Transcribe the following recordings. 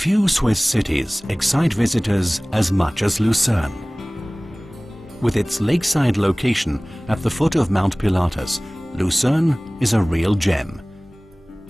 Few Swiss cities excite visitors as much as Lucerne. With its lakeside location at the foot of Mount Pilatus, Lucerne is a real gem.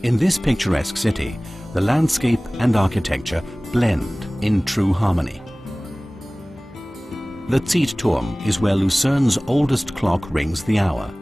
In this picturesque city, the landscape and architecture blend in true harmony. The Zytturm is where Lucerne's oldest clock rings the hour.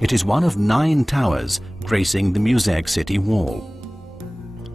It is one of nine towers gracing the Musegg city wall.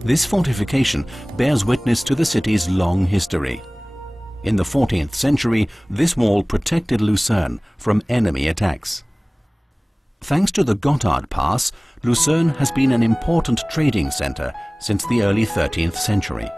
This fortification bears witness to the city's long history. In the 14th century, this wall protected Lucerne from enemy attacks. Thanks to the Gotthard Pass, Lucerne has been an important trading centre since the early 13th century.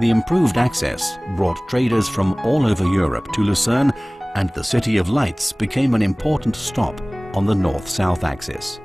The improved access brought traders from all over Europe to Lucerne and the City of Lights became an important stop on the north-south axis.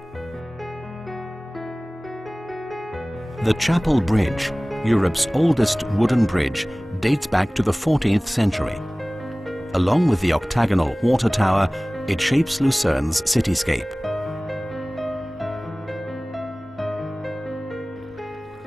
The Chapel Bridge, Europe's oldest wooden bridge, dates back to the 14th century. Along with the octagonal water tower, it shapes Lucerne's cityscape.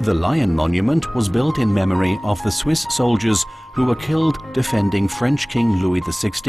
The Lion Monument was built in memory of the Swiss soldiers who were killed defending French King Louis XVI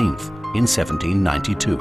in 1792.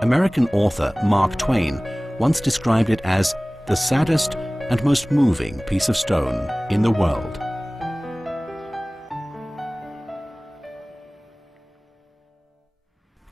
American author Mark Twain once described it as the saddest and most moving piece of stone in the world.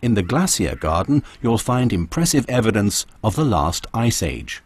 In the Glacier Garden, you'll find impressive evidence of the last ice age.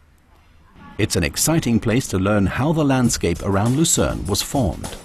It's an exciting place to learn how the landscape around Lucerne was formed.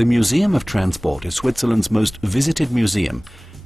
The Museum of Transport is Switzerland's most visited museum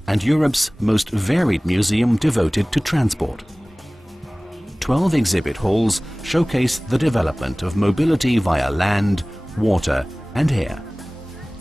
and Europe's most varied museum devoted to transport. Twelve exhibit halls showcase the development of mobility via land, water and air.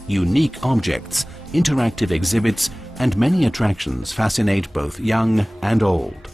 Unique objects, interactive exhibits and many attractions fascinate both young and old.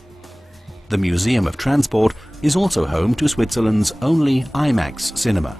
The Museum of Transport is also home to Switzerland's only IMAX cinema.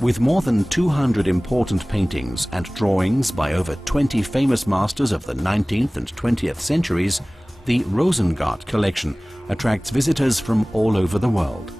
With more than 200 important paintings and drawings by over 20 famous masters of the 19th and 20th centuries, the Rosengart collection attracts visitors from all over the world.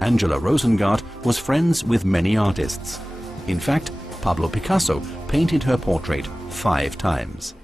Angela Rosengart was friends with many artists. In fact, Pablo Picasso painted her portrait five times.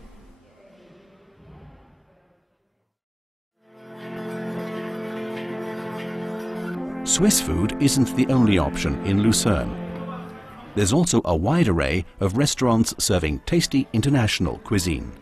Swiss food isn't the only option in Lucerne. There's also a wide array of restaurants serving tasty international cuisine.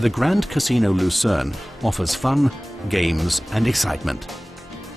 The Grand Casino Lucerne offers fun, games and excitement.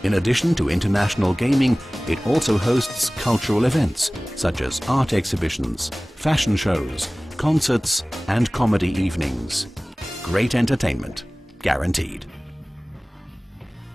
In addition to international gaming, it also hosts cultural events such as art exhibitions, fashion shows, concerts and comedy evenings. Great entertainment, guaranteed.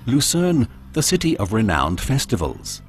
Lucerne, the city of renowned festivals.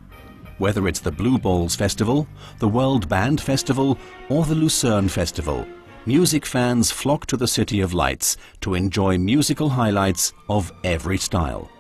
Whether it's the Blue Balls Festival, the World Band Festival or the Lucerne Festival, music fans flock to the City of Lights to enjoy musical highlights of every style.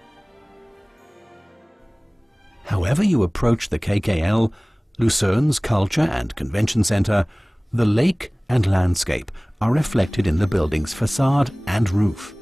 However you approach the KKL, Lucerne's Culture and Convention Centre, the lake and landscape are reflected in the building's facade and roof.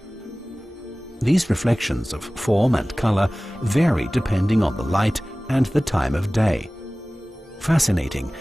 These reflections of form and colour vary depending on the light and the time of day. Fascinating,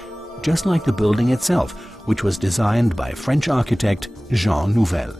just like the building itself, which was designed by French architect Jean Nouvel.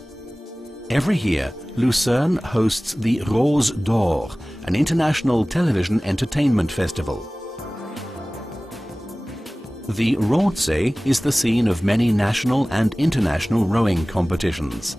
Every year, Lucerne hosts the Rose d'Or, an international television entertainment festival. The Rotsee is the scene of many national and international rowing competitions.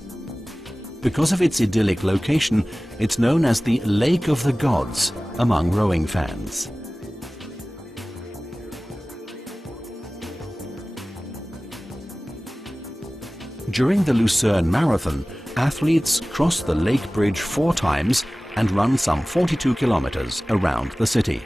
Because of its idyllic location, it's known as the Lake of the Gods among rowing fans. During the Lucerne Marathon, athletes cross the lake bridge four times and run some 42 kilometers around the city.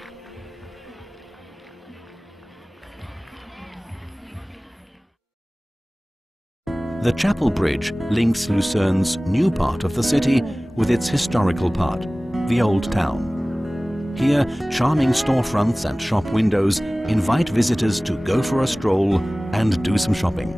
The Chapel Bridge links Lucerne's new part of the city with its historical part, the Old Town. Here, charming storefronts and shop windows invite visitors to go for a stroll and do some shopping.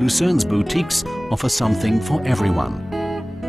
Lucerne's boutiques offer something for everyone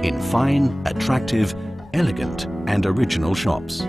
in fine, attractive, elegant and original shops.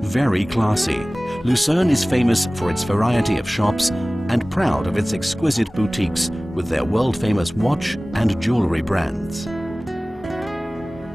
Very classy, Lucerne is famous for its variety of shops and proud of its exquisite boutiques with their world-famous watch and jewelry brands.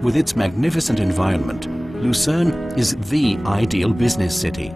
With its magnificent environment, Lucerne is the ideal business city.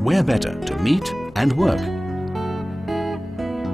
Where better to meet and work?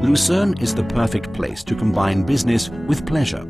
Lucerne is the perfect place to combine business with pleasure.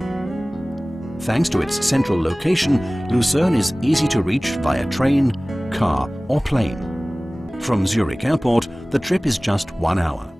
Thanks to its central location, Lucerne is easy to reach via train, car or plane. From Zurich Airport, the trip is just one hour.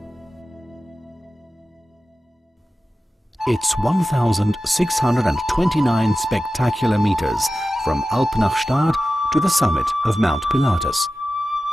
It's 1,629 spectacular meters from Alpnachstad to the summit of Mount Pilatus.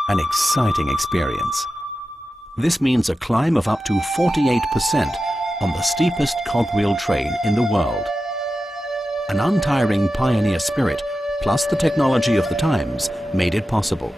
An exciting experience. This means a climb of up to 48% on the steepest cogwheel train in the world. An untiring pioneer spirit plus the technology of the times made it possible.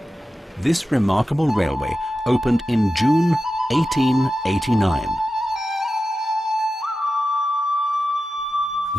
This remarkable railway opened in June 1889.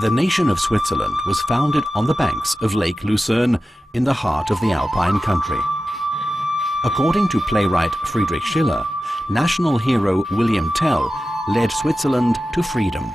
The nation of Switzerland was founded on the banks of Lake Lucerne in the heart of the Alpine country. According to playwright Friedrich Schiller, national hero William Tell led Switzerland to freedom.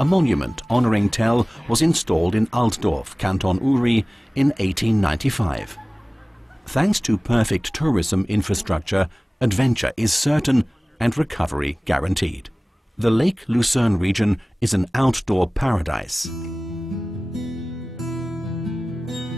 A monument honoring Tell was installed in Altdorf, Canton Uri, in 1895. Thanks to perfect tourism infrastructure, adventure is certain and recovery guaranteed the Lake Lucerne region is an outdoor paradise.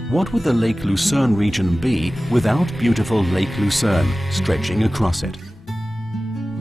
What would the Lake Lucerne region be without beautiful Lake Lucerne stretching across it?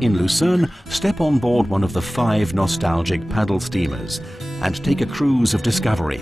In Lucerne, step on board one of the five nostalgic paddle steamers and take a cruise of discovery.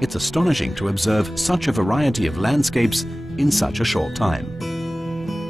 It's astonishing to observe such a variety of landscapes in such a short time.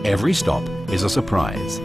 Every stop is a surprise.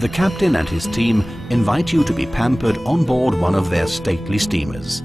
the captain and his team invite you to be pampered on board one of their stately steamers.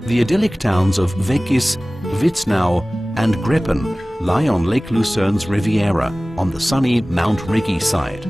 The idyllic towns of Weggis, Vitznau and Greppen lie on Lake Lucerne's Riviera on the sunny Mount Rigi side.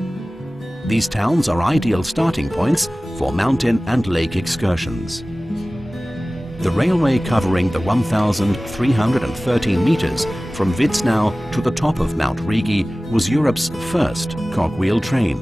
These towns are ideal starting points for mountain and lake excursions. The railway covering the 1,313 metres from Vitznau to the top of Mount Rigi was Europe's first cogwheel train.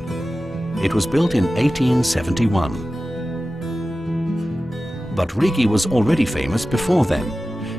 It was built in 1871. But Rigi was already famous before then.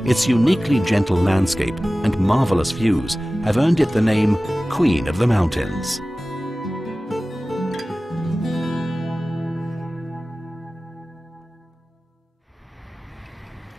Its uniquely gentle landscape and marvelous views have earned it the name Queen of the Mountains.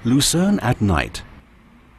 Lucerne at night.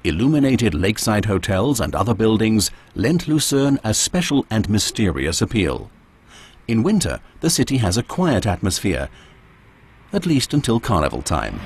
Illuminated lakeside hotels and other buildings lent Lucerne a special and mysterious appeal. In winter, the city has a quiet atmosphere, at least until carnival time.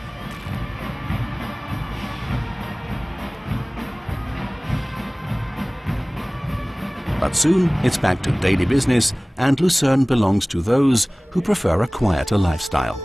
But soon it's back to daily business and Lucerne belongs to those who prefer a quieter lifestyle.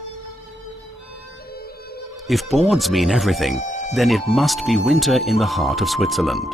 If boards mean everything, then it must be winter in the heart of Switzerland.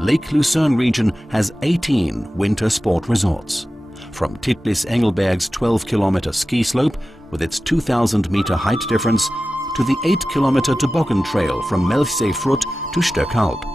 Lake Lucerne region has 18 winter sport resorts. From Titlis Engelberg's 12-kilometer ski slope with its 2,000 meter height difference to the 8-kilometer toboggan trail from Melchsee-Frutt to Stöckalp.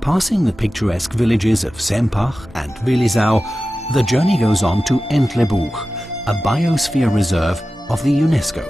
Passing the picturesque villages of Sempach and Willisau, the journey goes on to Entlebuch, a biosphere reserve of the UNESCO.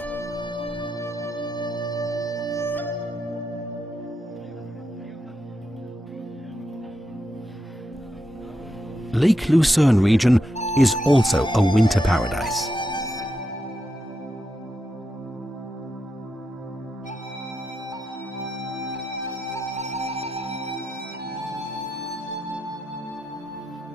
Lake Lucerne region is also a winter paradise.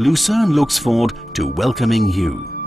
Lucerne looks forward to welcoming you.